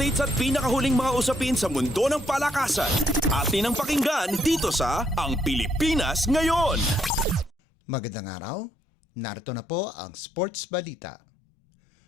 Updates at pinakahuling mga usapin sa mundo ng palakasan. Atin ang pakinggan dito sa Ang Pilipinas Ngayon. Magandang araw. Narito na po ang Sports Balita.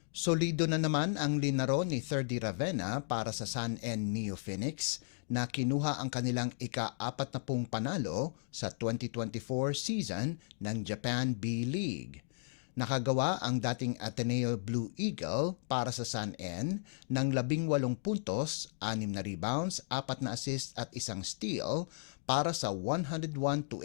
Solido na naman ang linaro ni 30 Ravenna para sa San N Neo Phoenix na kinuha ang kanilang ika-apat na pong panalo sa 2024 season ng Japan B-League. Nakagawa ang dating Ateneo Blue Eagle para sa San N ng 18 puntos, 6 na rebounds, 4 na assist at isang steal para sa 101 to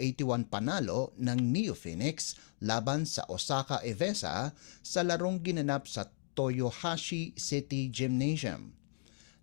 81 panalo ng Neo Phoenix laban sa Osaka Evesa sa larong ginanap sa Toyohashi City Gymnasium.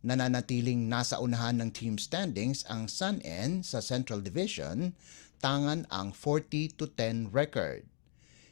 Nananatiling nasa unahan ng team standings ang Sun N sa Central Division, tangan ang 40 to 10 record.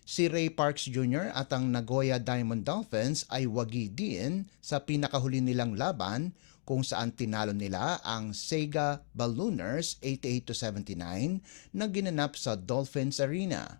Si Ray Parks Jr. at ang Nagoya Diamond Dolphins ay wagi din sa pinakahuli nilang laban kung saan tinalo nila ang Sega Ballooners 88 to 79 na ginanap sa Dolphins Arena.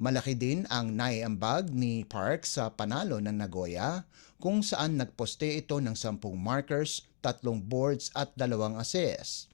Malaki din ang naiambag ni Parks sa panalo ng Nagoya kung saan nagposte ito ng 10 markers, tatlong boards at dalawang assists.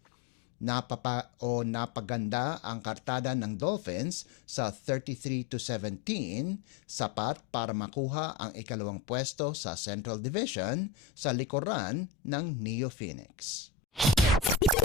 Napapa o napaganda ang kartada ng Dolphins sa 33 to 17, sapat para makuha ang ikalawang pwesto sa Central Division sa likuran ng Neo Phoenix.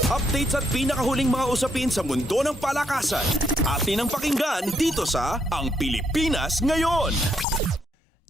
Updates at pinakahuling mga usapin sa mundo ng palakasan. Atin ang pakinggan dito sa Ang Pilipinas Ngayon.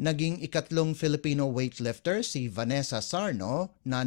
Naging ikatlong Filipino weightlifter si Vanessa Sarno na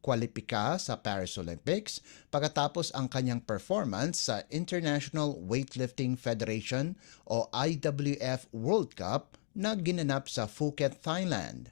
nakapagkwalipika sa Paris Olympics pagkatapos ang kanyang performance sa International Weightlifting Federation o IWF World Cup na ginanap sa Phuket, Thailand.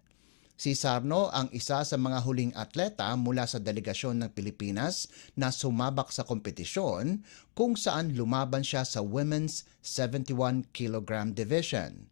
Si Sarno ang isa sa mga huling atleta mula sa delegasyon ng Pilipinas na sumabak sa kompetisyon kung saan lumaban siya sa women's 71 kg division.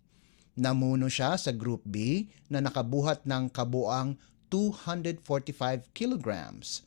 Namuno siya sa Group B na nakabuhat ng kabuang 245 kilograms.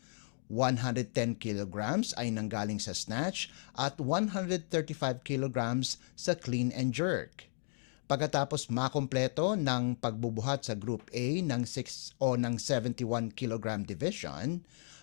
110 kilograms ay nanggaling sa snatch at 135 kilograms sa clean and jerk. Pagkatapos makompleto ng pagbubuhat sa Group A ng 6 o ng 71 kilogram division,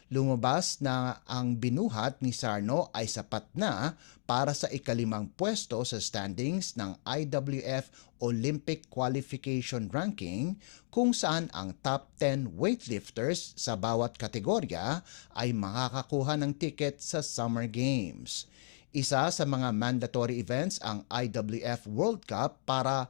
lumabas na ang binuhat ni Sarno ay sapat na para sa ikalimang pwesto sa standings ng IWF Olympic Qualification Ranking kung saan ang top 10 weightlifters sa bawat kategorya ay makakakuha ng ticket sa Summer Games. Isa sa mga mandatory events ang IWF World Cup para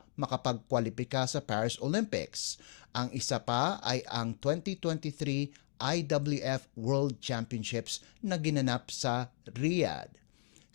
makapagkwalipika sa Paris Olympics. Ang isa pa ay ang 2023 IWF World Championships na ginanap sa Riyadh.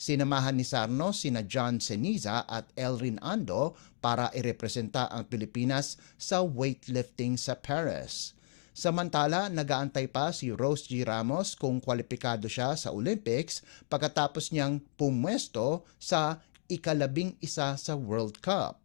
Sinamahan ni Sarno sina John Seniza at Elrin Ando para irepresenta ang Pilipinas sa weightlifting sa Paris. Samantala, nagaantay pa si Rose G. Ramos kung kwalipikado siya sa Olympics pagkatapos niyang pumwesto sa ikalabing isa sa World Cup.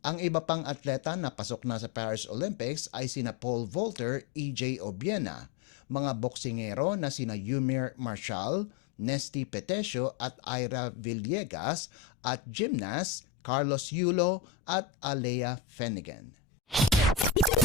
Ang iba pang atleta na pasok na sa Paris Olympics ay sina Paul Volter, EJ Obiena, mga boksingero na sina Yumir Marshall, Nesty Petesio at Ira Villegas at gymnast Carlos Yulo at Alea Fenigan.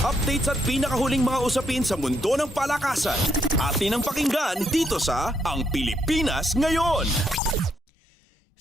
Updates at pinakahuling mga usapin sa mundo ng palakasan. Atin ang pakinggan dito sa Ang Pilipinas Ngayon.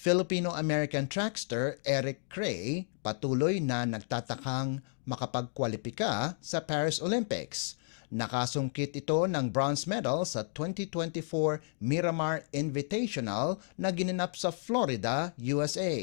Filipino-American trackster Eric Cray patuloy na nagtatakang makapagkwalipika sa Paris Olympics. Nakasungkit ito ng bronze medal sa 2024 Miramar Invitational na ginanap sa Florida, USA.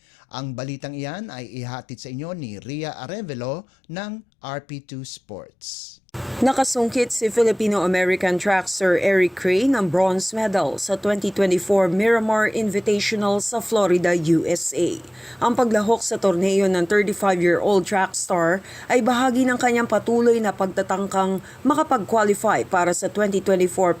Ang balitang iyan ay ihatid sa inyo ni Ria Arevelo ng RP2 Sports. Nakasungkit si Filipino-American trackster Eric Cray ng bronze medal sa 2024 Miramar Invitational sa Florida, USA. Ang paglahok sa torneo ng 35-year-old track star ay bahagi ng kanyang patuloy na pagtatangkang makapag-qualify para sa 2024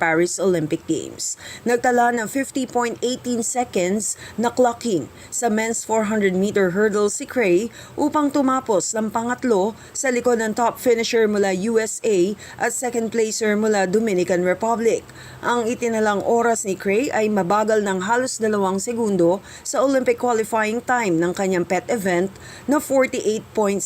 Paris Olympic Games. Nagtala ng 50.18 seconds na clocking sa men's 400-meter hurdle si Cray upang tumapos ng pangatlo sa likod ng top finisher mula USA USA at second placer mula Dominican Republic. Ang itinalang oras ni Cray ay mabagal ng halos dalawang segundo sa Olympic qualifying time ng kanyang pet event na 48.70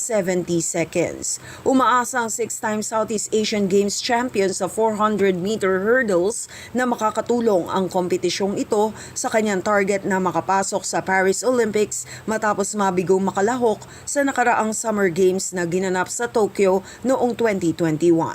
seconds. Umaasa ang six-time Southeast Asian Games champion sa 400-meter hurdles na makakatulong ang kompetisyong ito sa kanyang target na makapasok sa Paris Olympics matapos mabigong makalahok sa nakaraang Summer Games na ginanap sa Tokyo noong 2021.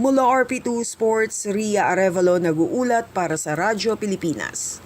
Mula RP2 Sports, Ria Arevalo nag-uulat para sa Radyo Pilipinas.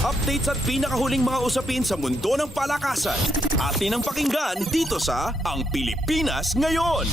Updates at pinakahuling mga usapin sa mundo ng palakasan. Atin ang pakinggan dito sa Ang Pilipinas Ngayon.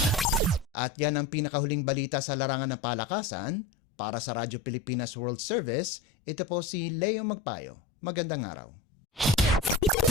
At yan ang pinakahuling balita sa larangan ng palakasan. Para sa Radyo Pilipinas World Service, ito po si Leo Magpayo. Magandang araw.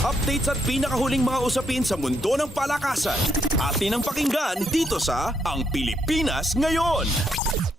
Updates at pinakahuling mga usapin sa mundo ng palakasan. Atin ang pakinggan dito sa Ang Pilipinas Ngayon.